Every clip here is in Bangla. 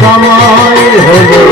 সময় হলো।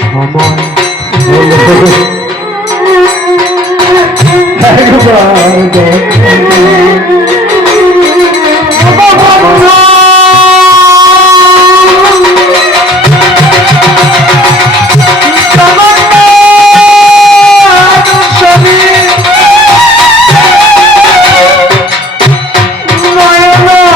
সময় হলো। একবার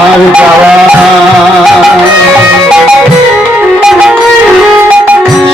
আমার যাওয়া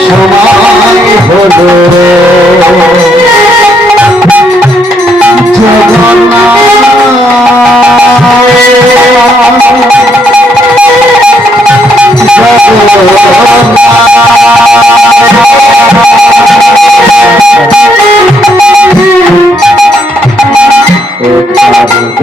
সময় হলো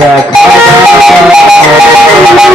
দেখা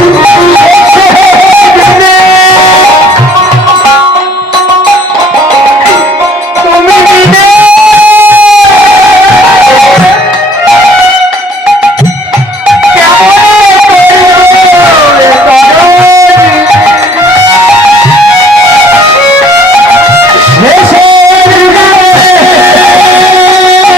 Thank you.